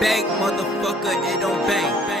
bank, motherfucker, it don't bang.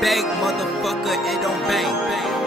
Bank, motherfucker, it don't bang.